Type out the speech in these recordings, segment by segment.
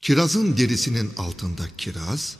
Kirazın derisinin altında kiraz,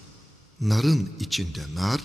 narın içinde nar,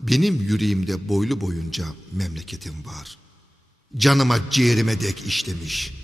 benim yüreğimde boylu boyunca memleketim var. Canıma ciğerime dek işlemiş,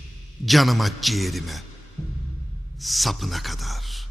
canıma ciğerime, sapına kadar.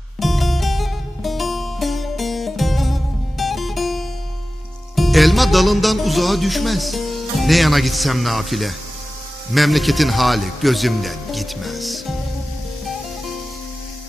Elma dalından uzağa düşmez, ne yana gitsem nafile, memleketin hali gözümden gitmez.''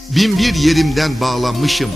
Bin bir yerimden bağlanmışım.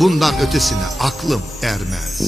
Bundan ötesine aklım ermez.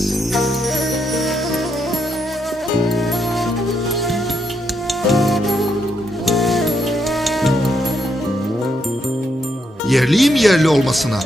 Yerliyim yerli olmasına.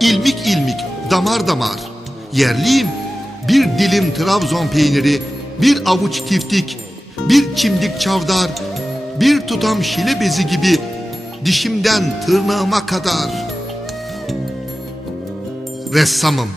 İlmik ilmik damar damar. Yerliyim. Bir dilim Trabzon peyniri Bir avuç tiftik Bir çimdik çavdar Bir tutam şile bezi gibi dişimden tırnağıma kadar. Ressamım,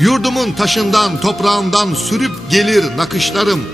yurdumun taşından toprağından sürüp gelir nakışlarım.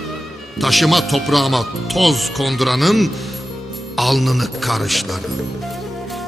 Taşıma toprağıma toz konduranın alnını karışlarım.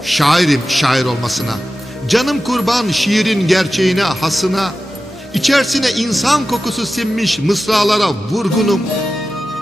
Şairim şair olmasına, canım kurban şiirin gerçeğine hasına, içerisine insan kokusu sinmiş mısralara vurgunum.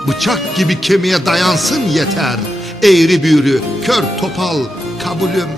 Bıçak gibi kemiğe dayansın yeter.'' Eğri büğrü, kör topal kabulüm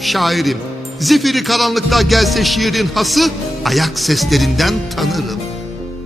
Şairim, zifiri karanlıkta gelse şiirin hası Ayak seslerinden tanırım.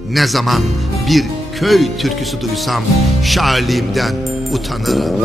Ne zaman bir köy türküsü duysam Şairliğimden utanırım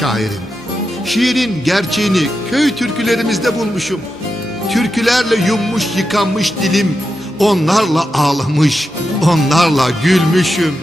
şairim. Şiirin gerçeğini köy türkülerimizde bulmuşum. Türkülerle yummuş yıkanmış dilim, onlarla ağlamış, onlarla gülmüşüm.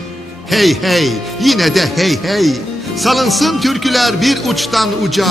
Hey hey, yine de hey hey, salınsın türküler bir uçtan uca,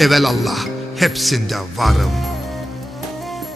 evelallah hepsinde varım.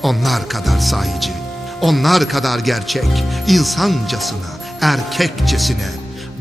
Onlar kadar sahici, onlar kadar gerçek, insancasına, erkekçesine,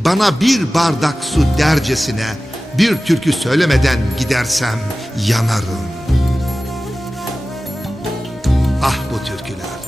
bana bir bardak su dercesine, bir türkü söylemeden gidersem yanarım. Ah bu türküler,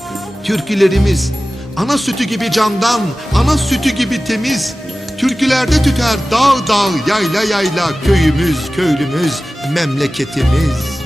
türkülerimiz ana sütü gibi candan, ana sütü gibi temiz. Türkülerde tüter dağ dağ, yayla yayla, köyümüz, köylümüz, memleketimiz.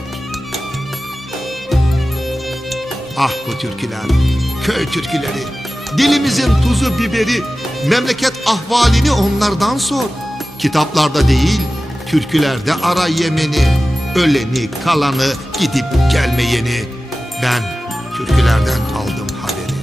Ah bu türküler, köy türküleri, dilimizin tuzu biberi, memleket ahvalini onlardan sor. Kitaplarda değil, türkülerde ara yemeni, öleni, kalanı, gidip gelmeyeni. Ben türkülerden aldım haberi.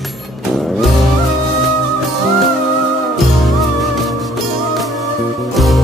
Ah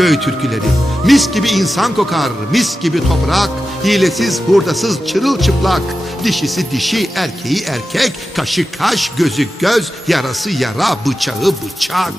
köy türküleri, mis gibi insan kokar, mis gibi toprak, hilesiz, hurdasız, çırılçıplak, Dişisi dişi, erkeği erkek, kaşı kaş, gözü göz, yarası yara, bıçağı bıçak.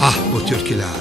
Ah bu türküler,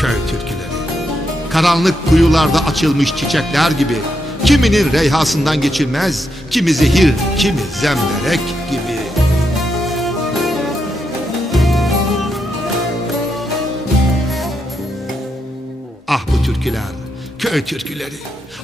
köy türküleri. Karanlık kuyularda açılmış çiçekler gibi. Kiminin reyhasından geçilmez, kimi zehir, kimi zemberek gibi. Türküler, köy türküleri.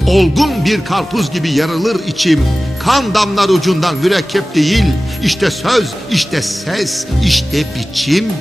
Olgun bir karpuz gibi yarılır içim. Kan damlar ucundan mürekkep değil. İşte söz, işte ses, işte biçim.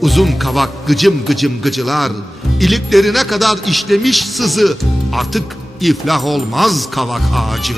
Uzun kavak gıcım gıcım gıcılar. İliklerine kadar işlemiş sızı. Artık iflah olmaz kavak ağacı.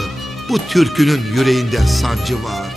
Bu türkünün yüreğinde sancı var.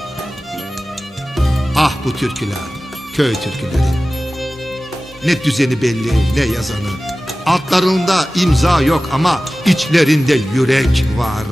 Ah bu türküler, köy türküleri. Ne düzeni belli, ne yazanı. Altlarında imza yok ama içlerinde yürek var.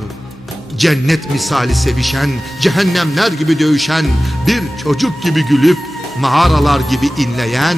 Cennet misali sevişen, cehennemler gibi dövüşen, bir çocuk gibi gülüp mağaralar gibi inleyen,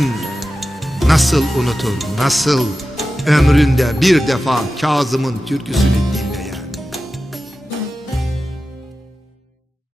nasıl unutur, nasıl ömründe bir defa Kazım'ın türküsünü